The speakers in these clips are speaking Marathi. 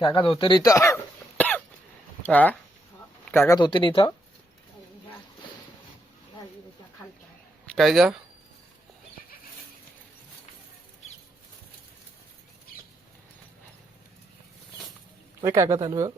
कागद होते ना इथं. हा? कागद होते ना इथं. काय जा कागद आणू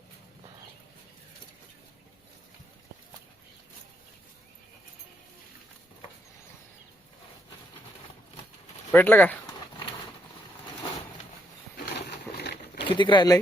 भेटलं का? कितीक राहिलंय.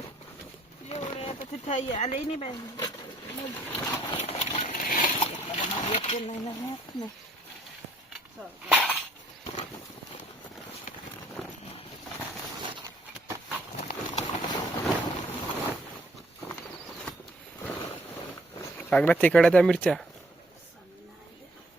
चांगल्या तिकड्या त्या मिरच्या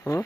हं?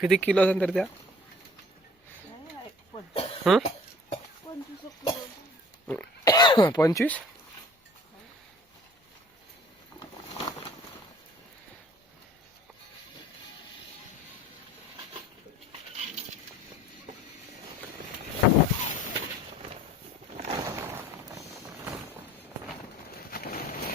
किती किलो असेल तर त्या? हां? पंचवीस? पंचवीस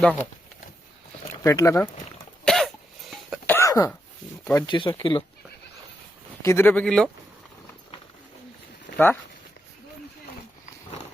दाखव. पेटला ना? पंचवीस किलो. किती रुपये किलो? हा?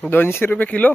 दोनशे रुपये किलो?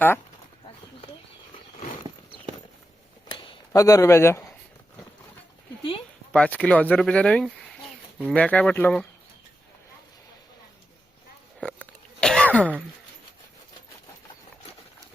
हा? हजार रुपयाच्या पाच किलो हजार रुपयाच्या नवीन मी. काय म्हटलं मग?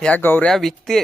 या गौऱ्या विकते.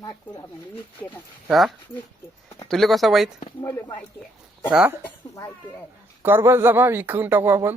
नागपुरामध्ये विकते ना. हा? विकते तुला कसं माहीत? मला माहिती आहे. हा? माहिती आहे. कर बरं जमा विकून टाकू आपण.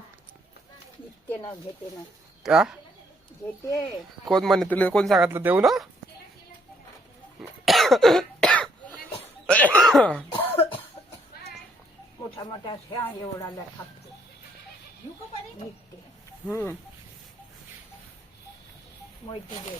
विकते ना घेते ना. हा? घेते. कोण म्हणे तुला कोण सांगितलं देऊ ना? मोठ्या मोठ्या ह्या खापते विकते हम्म. माहिती दे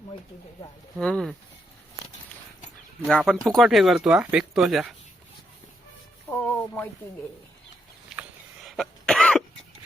माहिती हम्म. आपण फुकट हे करतो हा. फेकतो अशा हो माहिती दे.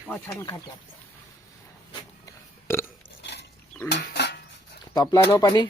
मछान खात्यात. तापला ना पाणी?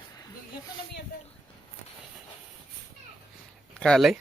काय आलंय?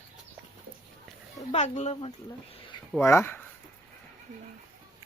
बागलं म्हटलं. वडा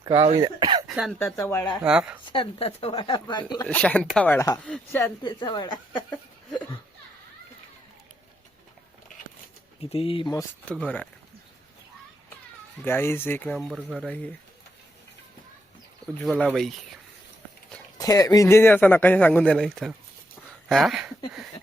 का होईना शांताचा वाडा. हा? शांताचा वाडा बागला शांता वडा. शांतीचा वाडा. किती मस्त घर आहे. गाईज एक नंबर घर आहे उज्ज्वलाबाई. ते इंजिनियरचा नकाशा सांगून द्या ना इथं. हा?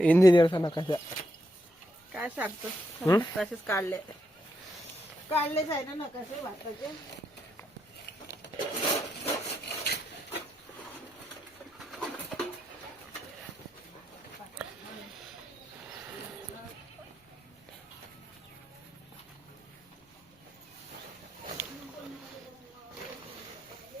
इंजिनियरचा नकाशा. काय सांगतो? कसेच काढले. काढलेच आहे ना नकाशे भाताचे?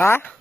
啊。